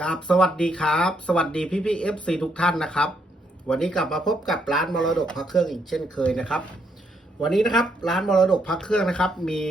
กับสวัสดีครับ สวัสดีพี่พี่เอฟซีทุกท่านนะครับ วันนี้กลับมาพบกับร้านมรดกพระเครื่องอีกเช่นเคยนะครับ วันนี้นะครับร้านมรดกพระเครื่องนะครับ มี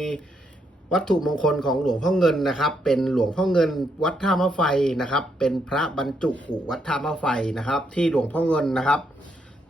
วัตถุมงคลของหลวงพ่อเงินนะครับ เป็นหลวงพ่อเงินวัดท่ามะไฟนะครับ เป็นพระบรรจุกุวัดท่ามะไฟนะครับ ที่หลวงพ่อเงินนะครับ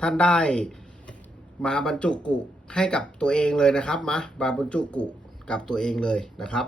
ท่านได้มาบรรจุกุให้กับตัวเองเลยนะครับมามาบรรจุกุกับตัวเองเลยนะครับ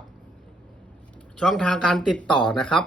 ช่องทางการติดต่อนะครับ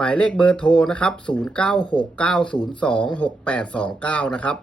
หมายเลขเบอร์โทรนะครับ 0969026829 นะครับ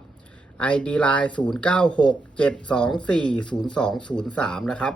ID Line 0967240203 นะครับ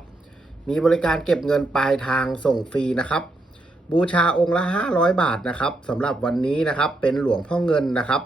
มีบริการเก็บเงินปลายทางส่งฟรีนะครับ บูชาองค์ละ 500 บาทนะครับสำหรับวันนี้นะครับเป็นหลวงพ่อเงินนะครับ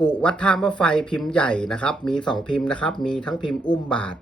กุวัดท่ามะไฟพิมพ์ใหญ่นะครับ มี 2 พิมพ์นะครับ มีทั้งพิมพ์อุ้มบาท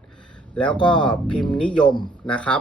แล้วก็พิมพ์นิยมนะครับ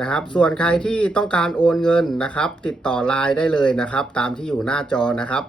นะครับ ส่วนใครที่ต้องการโอนเงินนะครับ ติดต่อไลน์ได้เลยนะครับ ตามที่อยู่หน้าจอนะครับ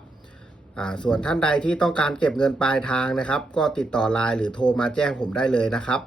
ส่วนท่านใดที่ต้องการเก็บเงินปลายทางนะครับ ก็ติดต่อไลน์หรือโทรมาแจ้งผมได้เลยนะครับ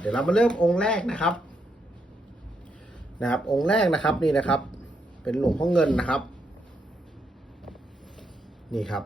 เดี๋ยวเรามาเริ่มองค์แรกนะครับ นะครับ องค์แรกนะครับนี่นะครับ เป็นหลวงพ่อเงินนะครับ นี่ครับ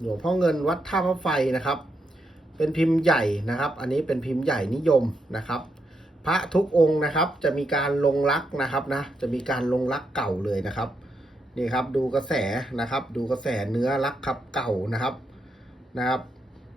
หลวงพ่อเงินวัดท่าพระไฟนะครับ เป็นพิมพ์ใหญ่นะครับ อันนี้เป็นพิมพ์ใหญ่นิยมนะครับ พระทุกองค์นะครับ จะมีการลงรักนะครับนะ จะมีการลงรักเก่าเลยนะครับนี่ครับดูกระแสนะครับ ดูกระแสเนื้อรักครับเก่านะครับนะครับ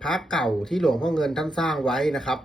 พระเก่าที่หลวงพ่อเงินท่านสร้างไว้นะครับ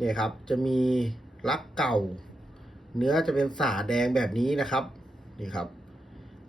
นี่ครับจะมีรักเก่า เนื้อจะเป็นสาแดงแบบนี้นะครับนี่ครับ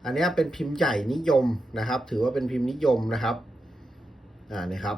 อันนี้เป็นพิมพ์ใหญ่นิยมนะครับ ถือว่าเป็นพิมพ์นิยมนะครับอ่านี่ครับ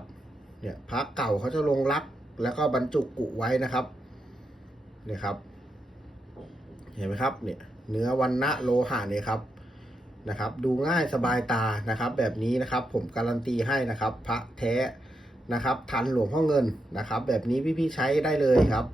เนี่ยพระเก่าเขาจะลงรักแล้วก็บรรจุกุไว้นะครับ นี่ยครับ เห็นไหมครับ เนี่ย เนื้อวันณะโลหะเนี่ยครับนะครับ ดูง่ายสบายตานะครับ แบบนี้นะครับ ผมการันตีให้นะครับ พระแท้นะครับ ทันหลวงพ่อเงินนะครับ แบบนี้พี่ๆใช้ได้เลยครับ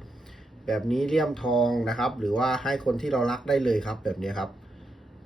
แบบนี้เลี่ยมทองนะครับ หรือว่าให้คนที่เรารักได้เลยครับ แบบนี้ครับ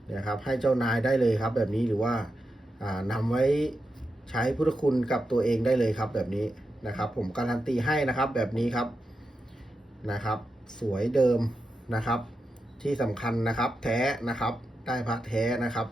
เนี่ยครับ ให้เจ้านายได้เลยครับ แบบนี้หรือว่าอ่านำไว้ใช้พุทธคุณกับตัวเองได้เลยครับ แบบนี้นะครับ ผมการันตีให้นะครับ แบบนี้ครับนะครับ สวยเดิมนะครับ ที่สำคัญนะครับ แท้นะครับได้พระแท้นะครับ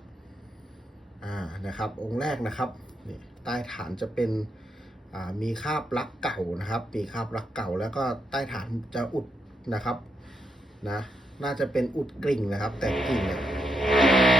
อ่านะครับ องค์แรกนะครับนี่ใต้ฐานจะเป็นอ่ามีคาบลักเก่านะครับ มีคาบลักเก่า แล้วก็ใต้ฐานจะอุดนะครับนะน่าจะเป็นอุดกริ่งนะครับ แต่กริ่งเนี่ย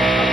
นะครับ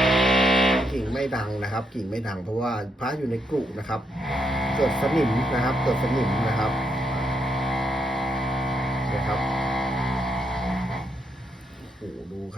กิ่งไม่ดังนะครับ กิ่งไม่ดัง เพราะว่าพระอยู่ในกรุนะครับ เกิดสนิมนะครับ เกิดสนิมนะครับนะครับ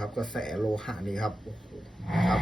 ครับกระแสโลหะนี่ครับโอ้โหนะครับ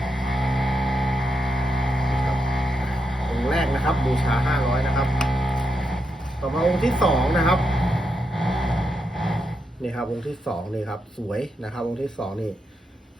องค์แรกนะครับ บูชาห้าร้อยนะครับ ต่อมาองค์ที่สองนะครับนี่ครับองค์ที่สองนี่ครับ สวยนะครับ องค์ที่สองนี่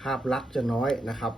คาบลักษณ์จะน้อยนะครับ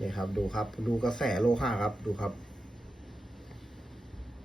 นี่ครับ ดูครับ ดูกระแสโลหะครับ ดูครับ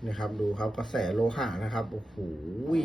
นี่ครับ ดูครับกระแสโลหะนะครับโอ้โห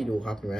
ดูครับเห็นไหม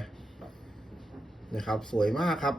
นะครับ สวยมากครับ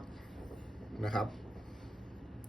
นะครับ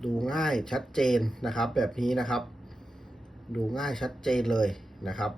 ดูง่ายชัดเจนนะครับ แบบนี้นะครับ ดูง่ายชัดเจนเลยนะครับ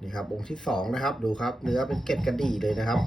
นี่ครับองค์ที่สองนะครับ ดูครับ เนื้อเป็นเกล็ดกระดี่เลยนะครับ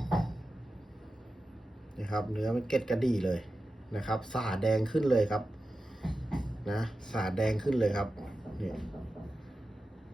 นี่ครับ เนื้อเป็นเกล็ดกระดี่เลยนะครับ สาแดงขึ้นเลยครับ นะสาแดงขึ้นเลยครับนี่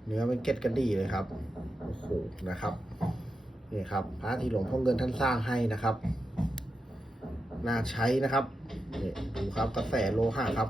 เนื้อเป็นเกล็ดกระดี่เลยครับโอ้โหนะครับนี่ครับพระที่หลวงพ่อเงินท่านสร้างให้นะครับ น่าใช้นะครับนี่ดูครับกระแสโลหะครับ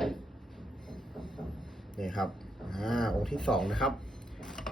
นี่ครับอ่าองค์ที่สองนะครับ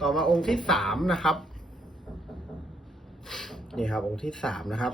ต่อมาองค์ที่สามนะครับนี่ครับ องค์ที่สามนะครับ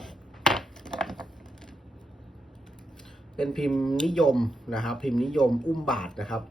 เป็นพิมพ์นิยมนะครับ พิมพ์นิยมอุ้มบาทนะครับ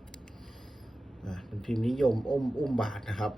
อ่าเป็นพิมพ์นิยมอุ้มอุ้มบาทนะครับ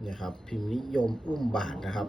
เนี่ยครับ พิมพ์นิยมอุ้มบาทนะครับ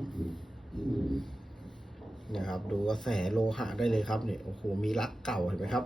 นี่ยครับ ดูกระแสโลหะได้เลยครับเนี่ยโอ้โหมีรักเก่าเห็นไหมครับ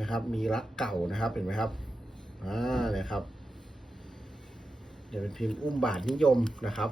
นะครับ มีรักเก่านะครับเห็นไหมครับอ่าเนี่ยครับ เดี๋ยวเป็นพิมพ์อุ้มบาทนิยมนะครับ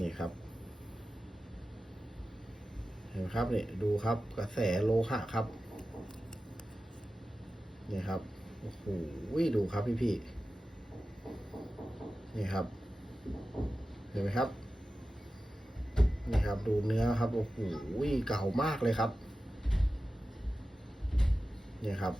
นี่ครับเห็นไหมครับเนี่ยดูครับกระแสโลหะครับนี่ครับโอ้โหดูครับพี่พี่นี่ครับเห็นไหมครับ นี่ครับ ดูเนื้อครับโอ้โหเก่ามากเลยครับเนี่ยครับ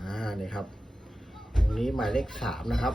อ่านี่ครับ ตรงนี้หมายเลขสามนะครับ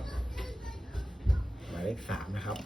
หมายเลขสามนะครับ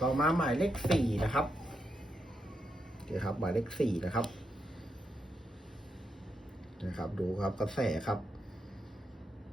ต่อมาหมายเลขสี่นะครับนี่ครับหมายเลขสี่นะครับนะครับ ดูครับกระแสครับ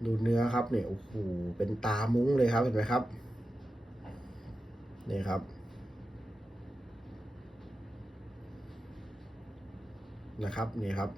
ดูเนื้อครับเนี่ยโอ้โหเป็นตามุ้งเลยครับเห็นไหมครับนี่ครับ นะครับนี่ครับ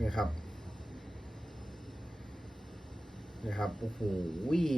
นี่ครับนี่ครับโอ้โห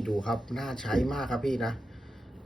ดูครับน่าใช้มากครับพี่นะ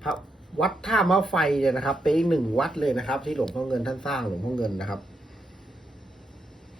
พระวัดท่ามะไฟเนี่ยนะครับเป็นอีกหนึ่งวัดเลยนะครับ ที่หลวงพ่อเงินท่านสร้างหลวงพ่อเงินนะครับ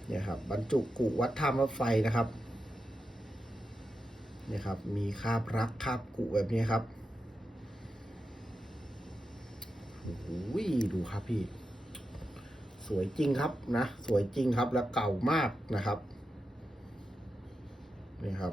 เนี่ยครับ บรรจุกุวัดท่ามะไฟนะครับเนี่ยครับ มีคาบรักคาบกุแบบนี้ครับโอ้โหดูครับพี่ สวยจริงครับนะ สวยจริงครับแล้วเก่ามากนะครับนี่ครับ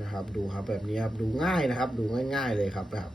นะครับ ดูครับแบบนี้ครับดูง่ายนะครับ ดูง่าย ๆ เลยครับแบบ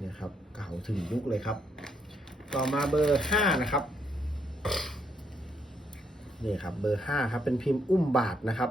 นี่ครับเก่าถึงยุคเลยครับ ต่อมาเบอร์ห้านะครับนี่ครับ เบอร์ห้าครับ เป็นพิมพ์อุ้มบาทนะครับ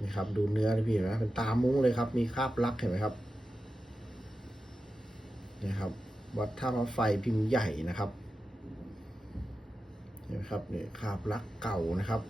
นี่ครับ ดูเนื้อเลยพี่เห็นไหมเป็นตามุ้งเลยครับ มีคราบลักเห็นไหมครับ นี่ครับ วัดท่ามะไฟพิมพ์ใหญ่นะครับนี่ครับนี่คาบลักเก่านะครับ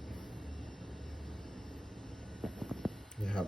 นี่ครับ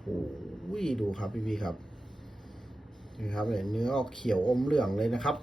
โอ้โหดูครับพี่พี่ครับนี่ครับเนี่ยเนื้อออกเขียวอมเหลืองเลยนะครับ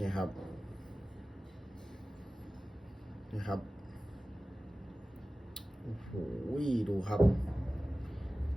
นี่ครับนี่ครับโอ้โห ดูครับ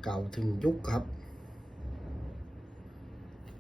เก่าถึงยุคครับ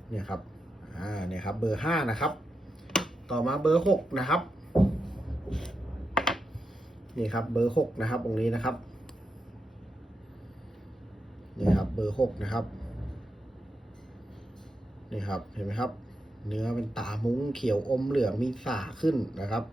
เนี่ยครับ อ่า เนี่ยครับ เบอร์ห้านะครับ ต่อมาเบอร์หกนะครับ นี่ครับ เบอร์หกนะครับ ตรงนี้นะครับ นี่ครับ เบอร์หกนะครับ นี่ครับ เห็นไหมครับ เนื้อเป็นตามุ้งเขียวอมเหลือง มีสาขึ้นนะครับ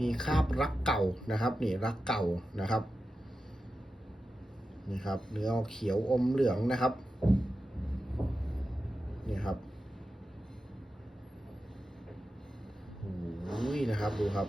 มีคราบรักเก่านะครับ นี่รักเก่านะครับ นี่ครับ เนื้อเขียวอมเหลืองนะครับ นี่ครับโอ้ยนะครับดูครับ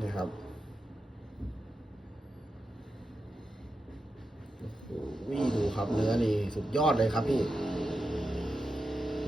นี่ครับโอ้โหดูครับเนื้อนี่สุดยอดเลยครับพี่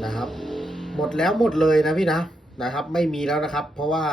นะครับ หมดแล้วหมดเลยนะพี่นะนะครับ ไม่มีแล้วนะครับ เพราะว่า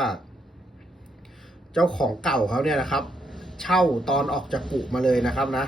เจ้าของเก่าเขาเนี่ยนะครับ เช่าตอนออกจากกุมาเลยนะครับนะ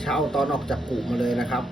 เช่าตอนออกจากกุมาเลยนะครับ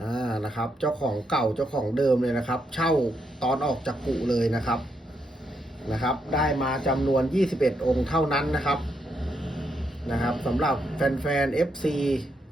อ่านะครับ เจ้าของเก่าเจ้าของเดิมเลยนะครับ เช่าตอนออกจากกุเลยนะครับนะครับ ได้มาจำนวน 21 องค์เท่านั้นนะครับนะครับสำหรับแฟนๆ FC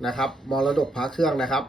นะครับมรดกพระเครื่องนะครับ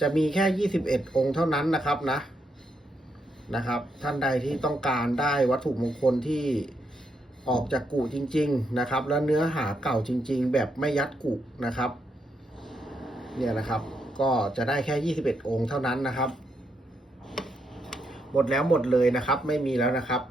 จะมีแค่ 21 องค์เท่านั้นนะครับนะนะครับ ท่านใดที่ต้องการได้วัตถุมงคลที่ ออกจากกุจริง ๆ นะครับ แล้วเนื้อหาเก่าจริง ๆ แบบไม่ยัดกุนะครับ เนี่ยนะครับ ก็จะได้แค่ 21 องค์เท่านั้นนะครับ หมดแล้วหมดเลยนะครับ ไม่มีแล้วนะครับ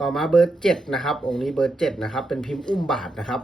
ต่อมาเบอร์เจ็ดนะครับ องค์นี้เบอร์เจ็ดนะครับ เป็นพิมพ์อุ้มบาทนะครับ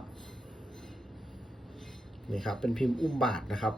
นี่ครับ เป็นพิมพ์อุ้มบาทนะครับ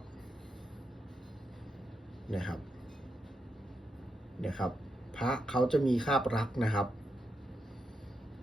นี่ครับเนี่ยครับ พระเขาจะมีคาบรักนะครับ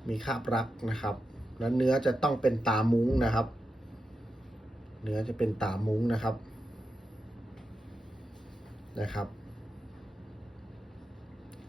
มีคาบรักนะครับ แล้วเนื้อจะต้องเป็นตามุ้งนะครับ เนื้อจะเป็นตามุ้งนะครับนะครับ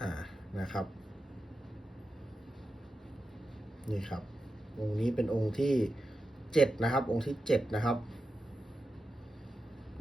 อ่า นะครับ นี่ครับ องค์นี้เป็นองค์ที่เจ็ดนะครับ องค์ที่เจ็ดนะครับ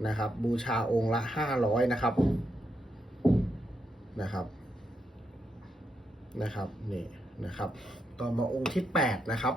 นะครับ บูชาองค์ละห้าร้อยนะครับ นะครับ นะครับ นี่ นะครับ ต่อมาองค์ที่แปดนะครับ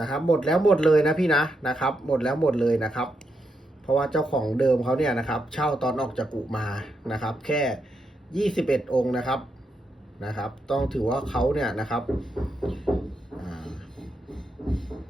นะครับ หมดแล้วหมดเลยนะพี่นะนะครับ หมดแล้วหมดเลยนะครับ เพราะว่าเจ้าของเดิมเขาเนี่ยนะครับ เช่าตอนออกจากกุมานะครับ แค่ยี่สิบเอ็ดองค์นะครับนะครับ ต้องถือว่าเขาเนี่ยนะครับ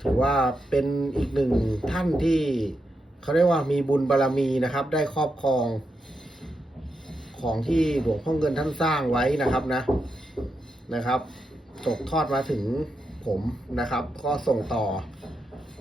ถือว่าเป็นอีกหนึ่งท่านที่เขาเรียกว่ามีบุญบารรมีนะครับ ได้ครอบครองของที่หลวงพ่อเงินท่านสร้างไว้นะครับนะนะครับ ตกทอดมาถึงผมนะครับ ก็ส่งต่อ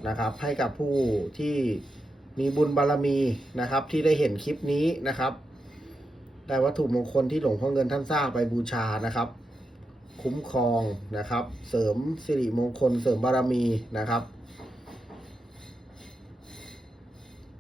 นะครับ ให้กับผู้ที่มีบุญบารมีนะครับ ที่ได้เห็นคลิปนี้นะครับ ได้วัตถุมงคลที่หลวงพ่อเงินท่านสร้างไปบูชานะครับ คุ้มครองนะครับ เสริมสิริมงคล เสริมบารมีนะครับ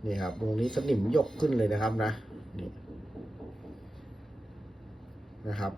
นี่ครับวงนี้สนิมยกขึ้นเลยนะครับนะนี่นะครับ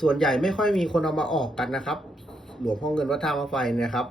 ส่วนใหญ่ไม่ค่อยมีคนเอามาออกกันนะครับ หลวงพ่อเงินวัดท่ามาไฟเนะครับ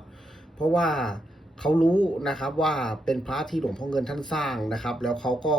เพราะว่าเขารู้นะครับว่าเป็นพระที่หลวงพ่อเงินท่านสร้างนะครับ แล้วเขาก็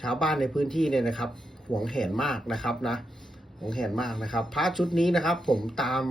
ชาวบ้านในพื้นที่เนี่ยนะครับหวงแหนมากนะครับนะหวงแหนมากนะครับ พระชุดนี้นะครับ ผมตาม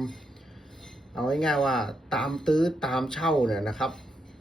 เอาง่ายๆว่าตามตื้อตามเช่าเนี่ยนะครับ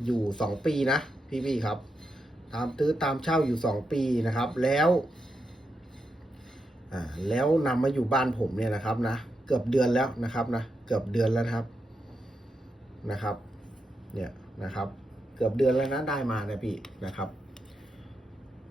อยู่สองปีนะพี่ๆครับ ตามตื้อตามเช่าอยู่สองปีนะครับ แล้ว อ่าแล้วนำมาอยู่บ้านผมเนี่ยนะครับนะเกือบเดือนแล้วนะครับนะเกือบเดือนแล้วนะครับนะครับ เนี่ยนะครับ เกือบเดือนแล้วนะได้มาเนี่ยพี่นะครับ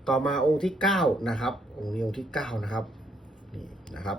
ต่อมาองค์ที่เก้านะครับ องค์นี้องค์ที่เก้านะครับนี่นะครับ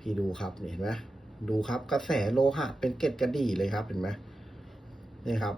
พี่ดูครับเห็นไหมดูครับกระแสโลหะเป็นเกล็ดกระดี่เลยครับเห็นไหมนี่ครับ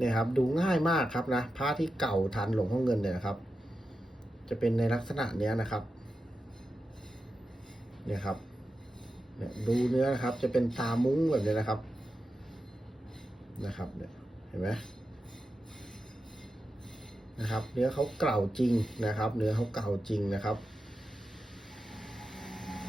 นี่ครับ ดูง่ายมากครับนะผ้าที่เก่าทันหลวงพ่อเงินเนี่ยนะครับ จะเป็นในลักษณะเนี้ยนะครับ เนี่ยครับ เนี่ยดูเนื้อนะครับ จะเป็นตามุ้งแบบนี้นะครับ นะครับ เนี่ยเห็นไหมนะครับ เนื้อเขาเก่าจริงนะครับ เนื้อเขาเก่าจริงนะครับ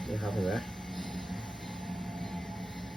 นี่ครับเห็นไหม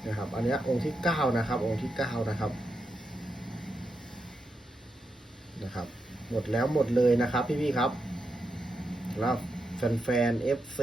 นะครับ อันนี้องค์ที่เก้านะครับ องค์ที่เก้านะครับ นะครับ หมดแล้วหมดเลยนะครับ พี่ๆครับ แล้วแฟนๆ FC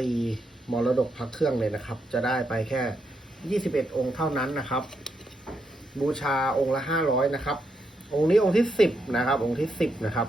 มรดกพักเครื่องเลยนะครับ จะได้ไปแค่ 21 องค์เท่านั้นนะครับ บูชาองค์ละ 500 นะครับ องค์นี้องค์ที่ 10 นะครับ องค์ที่ 10 นะครับ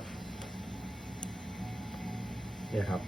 เนี่ยครับ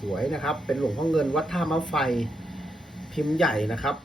สวยนะครับ เป็นหลวงพ่อเงินวัดท่ามะไฟพิมพ์ใหญ่นะครับ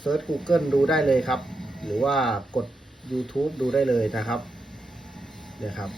เซิร์ช Google ดูได้เลยครับ หรือว่ากด YouTube ดูได้เลยนะครับเนี่ยครับ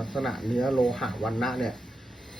ลักษณะเนื้อโลหะวันนะเนี่ย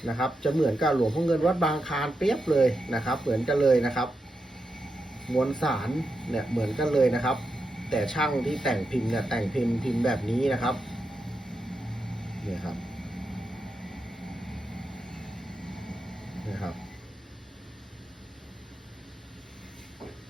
นะครับ จะเหมือนกับหลวงพ่อเงินวัดบางคานเปียบเลยนะครับ เหมือนกันเลยนะครับ มวลสารเนี่ยเหมือนกันเลยนะครับ แต่ช่างที่แต่งพิมพ์เนี่ยแต่งพิมพ์พิมพ์แบบนี้นะครับเนี่ยครับเนี่ยครับ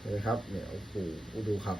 เห็นไหมครับเนี่ยโอ้โหดูครับ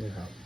นี่ครับ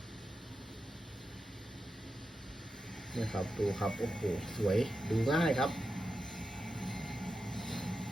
นี่ครับดูครับโอ้โหสวยดูง่ายครับ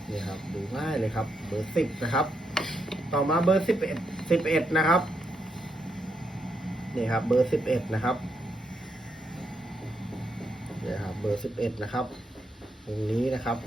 นี่ครับดูง่ายเลยครับเบอร์สิบนะครับ ต่อมาเบอร์สิบเอ็ดสิบเอ็ดนะครับนี่ครับ เบอร์สิบเอ็ดนะครับนี่ครับเบอร์สิบเอ็ดนะครับ ตรงนี้นะครับ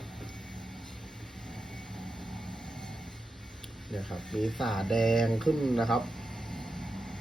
เนี่ยครับมีฝาแดงขึ้นนะครับ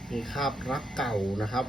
มีคาบรักเก่านะครับ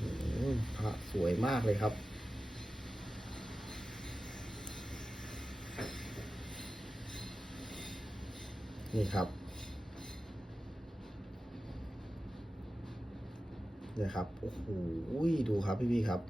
อืะสวยมากเลยครับ นี่ครับเนี่ยครับโอ้โหดูครับพี่พี่ครับ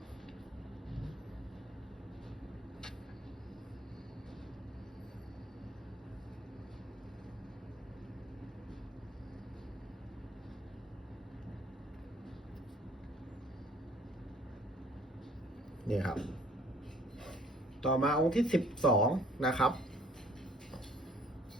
อมาองค์ที่สิบสองนะครับ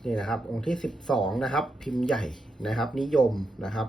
นี่นะครับ องค์ที่สิบสองนะครับ พิมพ์ใหญ่นะครับ นิยมนะครับ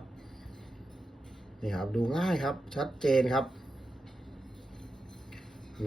นี่ครับดูง่ายครับ ชัดเจนครับ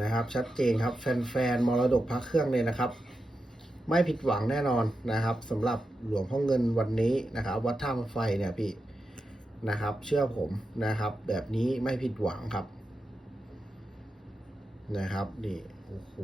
นะครับ ชัดเจนครับ แฟนๆมรดกพระเครื่องเนี่ยนะครับ ไม่ผิดหวังแน่นอนนะครับสำหรับหลวงพ่อเงินวันนี้นะครับ วัดท่ามาไฟเนี่ยพี่นะครับ เชื่อผมนะครับ แบบนี้ไม่ผิดหวังครับนะครับนี่ โอ้โห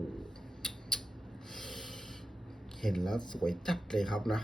เห็นแล้วสวยจัดเลยครับนะ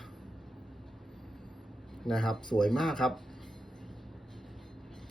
นะครับ สวยมากครับ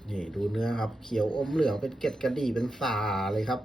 นี่ดูเนื้อครับ เขียวอมเหลืองเป็นเกล็ดกระดี่เป็นสาเลยครับ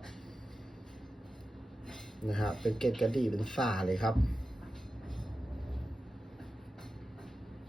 นะครับเป็นเกล็ดกระดี่เป็นสาเลยครับ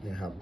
นี่ครับ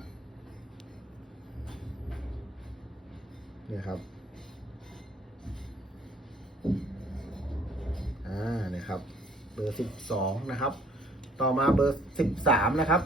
นี่ครับ อ่าเครับ เบอร์สิบสองนะครับ ต่อมาเบอร์สิบสามนะครับ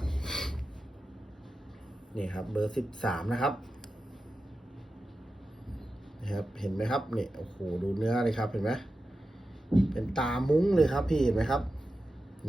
นี่ครับ เบอร์สิบสามนะครับนะครับ เห็นไหมครับนี่โอ้โหดูเนื้อเลยครับ เห็นไหมเป็นตามุ้งเลยครับ พี่เห็นไหมครับ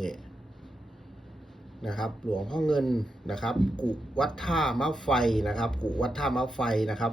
นี่นะครับ หลวงพ่อเงินนะครับ กุวัดท่ามะไฟนะครับ กุวัดท่ามะไฟนะครับ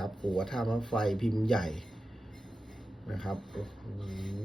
นะครับหัวท่ามะไฟพิมพ์ใหญ่นะครับโอ้โ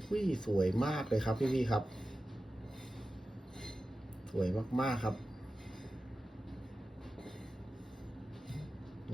หสวยมากเลยครับพี่พี่ๆครับ สวยมาก ๆ ครับ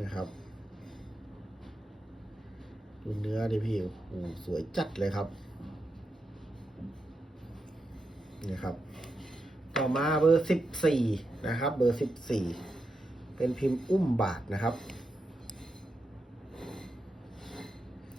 นะครับ ดูเนื้อดิพี่ โอ้โหสวยจัดเลยครับนี่ครับ ต่อมาเบอร์สิบสี่นะครับ เบอร์สิบสี่ เป็นพิมพ์อุ้มบาทนะครับ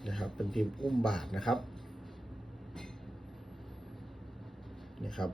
นะครับ เป็นพิมพ์อุ้มบาทนะครับนี่ครับ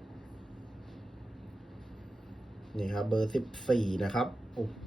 นี่ครับ เบอร์สิบสี่นะครับโอ้โห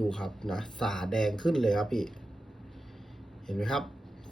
ดูครับนะสาแดงขึ้นเลยครับพี่ เห็นไหมครับ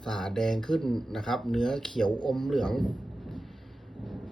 สาแดงขึ้นนะครับ เนื้อเขียวอมเหลือง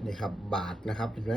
นี่ครับ บาทนะครับเห็นไหม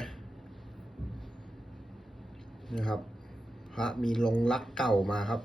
นี่ครับพระมีลงลักเก่ามาครับ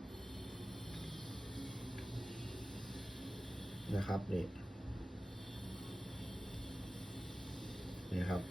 นะครับนี่นี่ครับ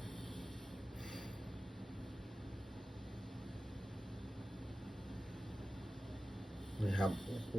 นี่ครับ โอ้โห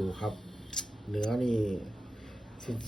ดูครับ เนื้อนี่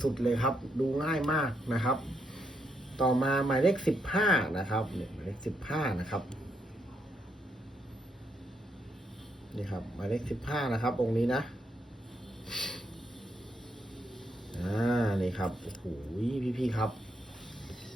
สุดๆเลยครับ ดูง่ายมากนะครับ ต่อมาหมายเลขสิบห้านะครับเนี่ยหมายเลขสิบห้านะครับ นี่ครับ หมายเลขสิบห้านะครับองค์นี้นะ อ่านี่ครับโอ้โหพี่พี่ครับ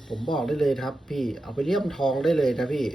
ผมบอกได้เลยครับ พี่เอาไปเลี่ยมทองได้เลยนะพี่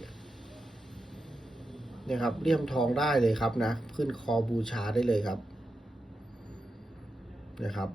เนี่ยครับเลี่ยมทองได้เลยครับนะ ขึ้นคอบูชาได้เลยครับนะครับ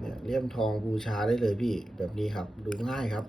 เนี่ยเลี่ยมทองบูชาได้เลยพี่ แบบนี้ครับ ดูง่ายครับ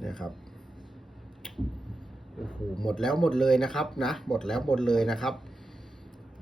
เนี่ยครับ โอ้โหหมดแล้วหมดเลยนะครับนะ หมดแล้วหมดเลยนะครับ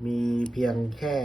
มีเพียงแค่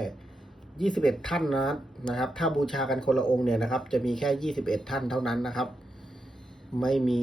ยี่สิบเอ็ดท่านนะนะครับ ถ้าบูชากันคนละองค์เนี่ยนะครับ จะมีแค่ยี่สิบเอ็ดท่านเท่านั้นนะครับ ไม่มี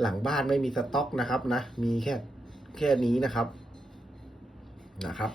หลังบ้านไม่มีสต็อกนะครับนะ มีแค่แค่นี้นะครับนะครับ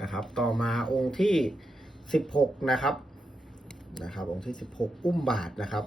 นะครับ ต่อมาองค์ที่สิบหกนะครับนะครับ องค์ที่สิบหกอุ้มบาทนะครับ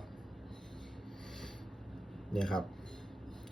เนี่ยครับ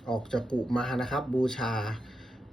ออกจากกุมานะครับ บูชา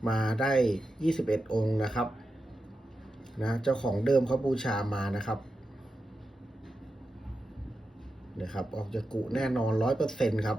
มาได้ 21 องค์นะครับนะเจ้าของเดิมเขาบูชามานะครับเนี่ยครับ ออกจากกุแน่นอนร้อยเปอร์เซ็นครับ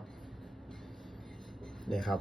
เนี่ยครับ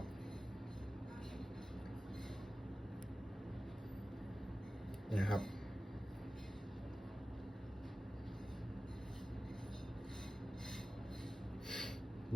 เนี่ยครับ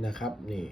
นะครับนี่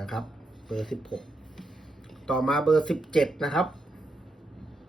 นะครับ เบอร์สิบหกต่อมาเบอร์สิบเจ็ดนะครับ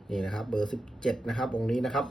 นี่นะครับ เบอร์สิบเจ็ดนะครับองค์นี้นะครับ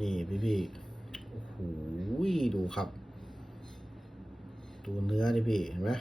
นี่พี่พี่โอ้โหดูครับ ดูเนื้อนี่พี่เห็นไหม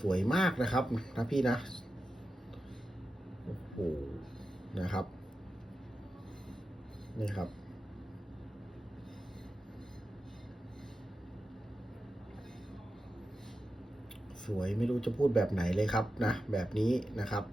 สวยมากนะครับนะพี่นะ โอ้โห นะครับ นี่ครับ สวยไม่รู้จะพูดแบบไหนเลยครับนะแบบนี้นะครับ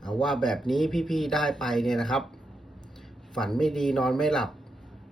เอาว่าแบบนี้พี่ๆได้ไปเนี่ยนะครับ ฝันไม่ดีนอนไม่หลับ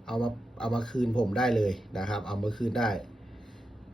เอามาเอามาคืนผมได้เลยนะครับ เอามาคืนได้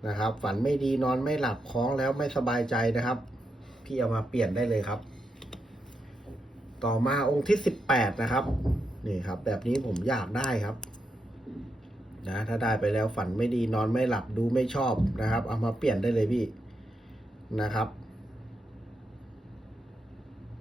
นะครับ ฝันไม่ดีนอนไม่หลับคล้องแล้วไม่สบายใจนะครับ พี่เอามาเปลี่ยนได้เลยครับ ต่อมาองค์ที่สิบแปดนะครับนี่ครับ แบบนี้ผมอยากได้ครับนะถ้าได้ไปแล้วฝันไม่ดีนอนไม่หลับดูไม่ชอบนะครับ เอามาเปลี่ยนได้เลยพี่ นะครับ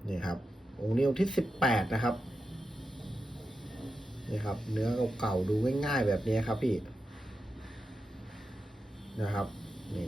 นี่ครับ องค์นี้องค์ที่สิบแปดนะครับ นี่ครับ เนื้อเก่าๆดูง่ายๆแบบนี้ครับพี่นะครับนี่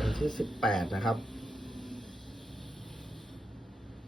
องค์ที่สิบแปดนะครับ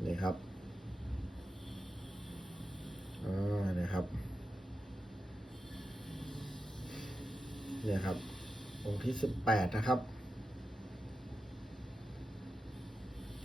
นี่ครับอ่านี่ครับเนี่ยครับองค์ที่สิบแปดนะครับ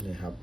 นี่ครับ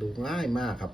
ดูง่ายมากครับ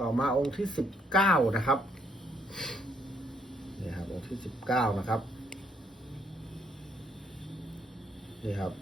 ต่อมาองค์ที่สิบเก้านะครับนี่ครับ องค์ที่สิบเก้านะครับนี่ครับ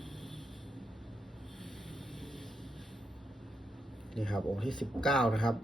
นี่ครับ องค์ที่สิบเก้านะครับ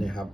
นี่ครับ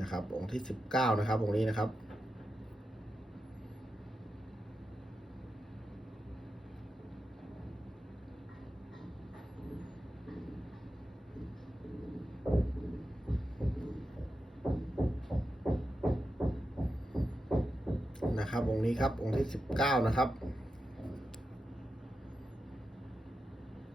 นะครับ องค์ที่สิบ เก้านะครับองนี้นะครับนะครับองค์นี้ครับองค์ที่สิบเก้านะครับ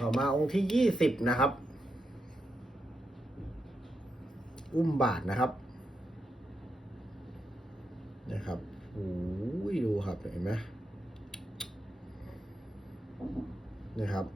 ต่ องที่ยี่สิบนะครับ อุ้มบาทนะครับ นะครับโอ้ยดูครับเห็นไหมนะครับ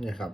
เนี่ยครับ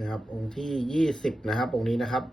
นะครับ องค์ที่ยี่สิบนะครับ องค์นี้นะครับ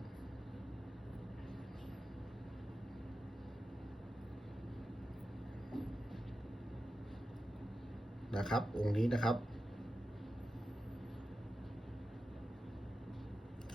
นะครับ องค์นี้นะครับ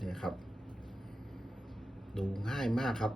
นี่ครับ ดูง่ายมากครับ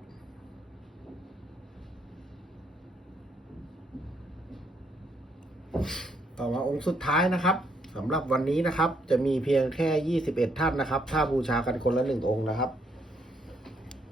ต่อมาองค์สุดท้ายนะครับ สำหรับวันนี้นะครับ จะมีเพียงแค่21ท่านนะครับ ถ้าบูชากันคนละหนึ่งองค์นะครับ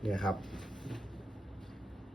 เนี่ยครับ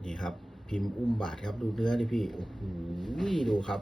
นี่ครับ พิมพ์อุ้มบาทครับ ดูเนื้อดิพี่ โอ้โหดูครับ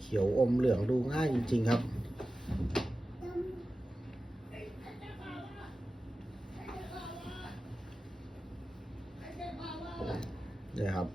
เขียวอมเหลืองดูง่ายจริง ๆ ครับ เนี่ยครับ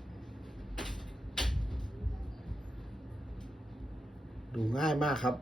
ดูง่าย มากครับ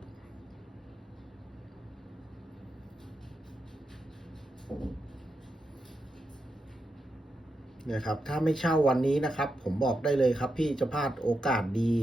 เนี่ยครับ ถ้าไม่เช่าวันนี้นะครับ ผมบอกได้เลยครับ พี่จะพลาดโอกาสดี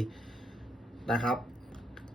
นะครับ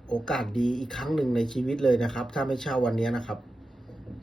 โอกาสดีอีกครั้งหนึ่งในชีวิตเลยนะครับ ถ้าไม่เช่าวันนี้นะครับ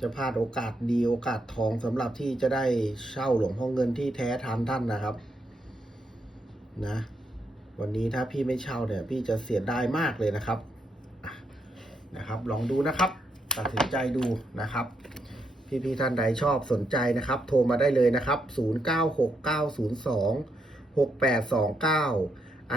จะพลาดโอกาสดีโอกาสทองสำหรับที่จะได้เช่าหลวงพ่อเงินที่แท้ทานท่านนะครับ นะ วันนี้ถ้าพี่ไม่เช่าเนี่ย พี่จะเสียดายมากเลยนะครับ นะครับ ลองดูนะครับ ตัดสินใจดูนะครับพี่พี่ๆท่านใดชอบสนใจนะครับ โทรมาได้เลยนะครับ 0969026829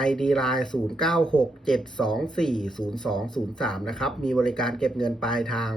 ID Line 0967240203 นะครับ มีบริการเก็บเงินปลายทาง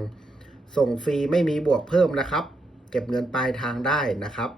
ส่งฟรีไม่มีบวกเพิ่มนะครับ เก็บเงินปลายทางได้นะครับ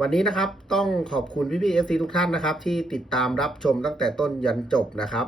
วันนี้นะครับต้องขอบคุณพี่พี่เอฟซีทุกท่านนะครับ ที่ติดตามรับชมตั้งแต่ต้นยันจบนะครับ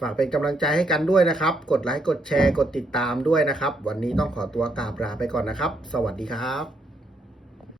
ฝากเป็นกำลังใจให้กันด้วยนะครับ กดไลค์ กดแชร์ กดติดตามด้วยนะครับ วันนี้ต้องขอตัวกราบลาไปก่อนนะครับ สวัสดีครับ